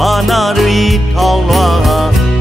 မာနာတွေထောင်းလွှာ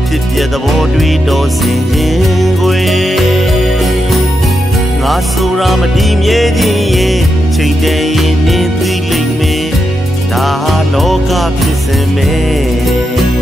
ဖြစ်ပြသဘောတွေတော်စင်ခြင်းကိုငါဆိုရာမတည်မြဲခြင်းရဲ့ချိန်တန်ရင်နင်းသိလိမ့်မယ်ဒါလောကဖြစ်စင်မယ်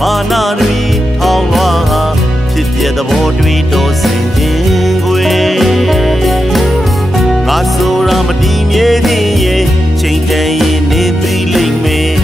မာနာတွေထောင်းလွှာဖြစ်ပြသဘောတွေတော်စင်ခြင်းကိုငါဆိုရာမတည်မြဲခြင်းရဲ့ချိန်တန်ရင်နေသိလိမ့်မယ်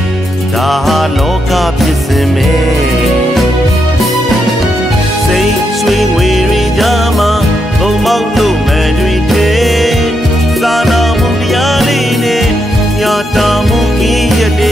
ဒါဟာလောကဖြစ်စင်မယ်စိတ်ရွှေငွေတွေကြမှာဘုံမောက်လို့မှန်တွေတဲ့စာနာမှုတရားလေးနဲ့ညာတာမှုကင်းရတဲ့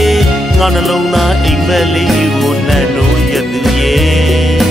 ငါနှလုံးသားအိမ်မက်လေးကိုနှံ့လို့ရသူရဲ့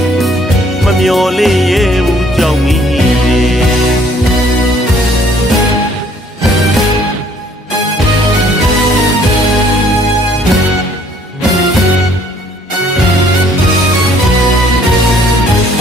မမျော်လေးရဲ့ဘူးကြောင့်မိရဲ့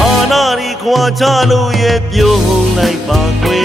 အာနာရီခွာချလို့ရဲ့ပြုံးလိုက်ပါခွေ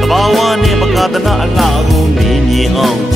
တဘာဝနဲ့ပကဒနာအလားကိုမြင်မြင်အောင်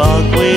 လိုက်ပါခွေ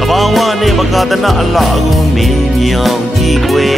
တဘာဝနဲ့ပကဒနာအလားကိုမြင်မြင်အောင်ကြည့်ခွေ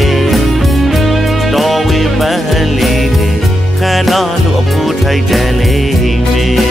တော်ဝေပန်းလေးနဲ့ခန္ဓာလို့အဖို့ထိုက်တယ်လေးမေ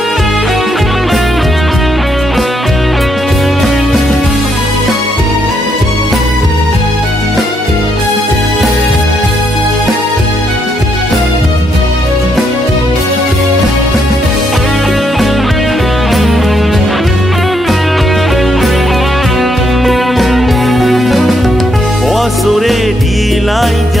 ဆိုတဲ့ဒီလိုင်းကြ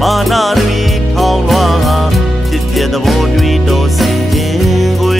မာနာတွေထောင်းလွှာဖြစ်ပြသဘောတွေတော်စင်ခြင်းကို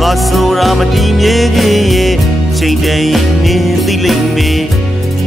ငါဆိုရာမတည်မြဲခြင်းရဲ့ချိန်တန်ရင်နင်းသိလိမ့်မယ်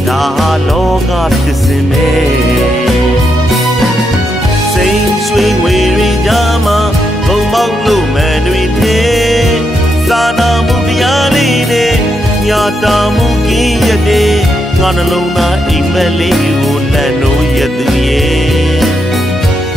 ဒါဟာလောကဖြစ်စင်မယ်စိန်ရွှေငွေတွေကြမှာဘုံမောက်လို့မှန်တွေတဲ့စာနာမှုတရားလေးနဲ့ညာတာမှုကင်းရတဲ့ ငါနှလုံးသားအိမ်မက်လေးကိုလန့်လို့ရသူရဲ့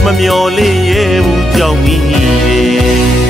မမျော်လင့်ရဲ့ဘူးကြောင့်မိရဲ့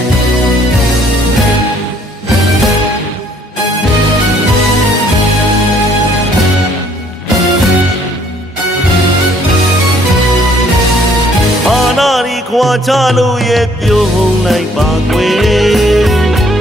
အာနာရီခွာချလို့ရဲ့ပြုံးလိုက်ပါကွယ်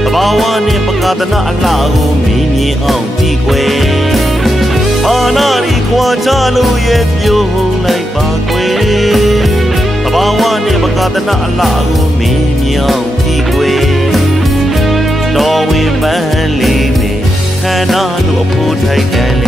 တဘာဝနဲ့ပကဒနာအလားကိုမြင်မြင်အောင်ကြည့်ကွယ်အာနာရီခွာချ လို့ရဲ့ပြုံးလိုက်ပါကွယ်တဘာဝနဲ့ပကဒနာအလားကိုမြင်မြင်အောင်ကြည့်ကွယ်တော်ဝင်ပန်းလေးနဲ့ခန္ဓာလို့အဖို့ထိုက်တယ်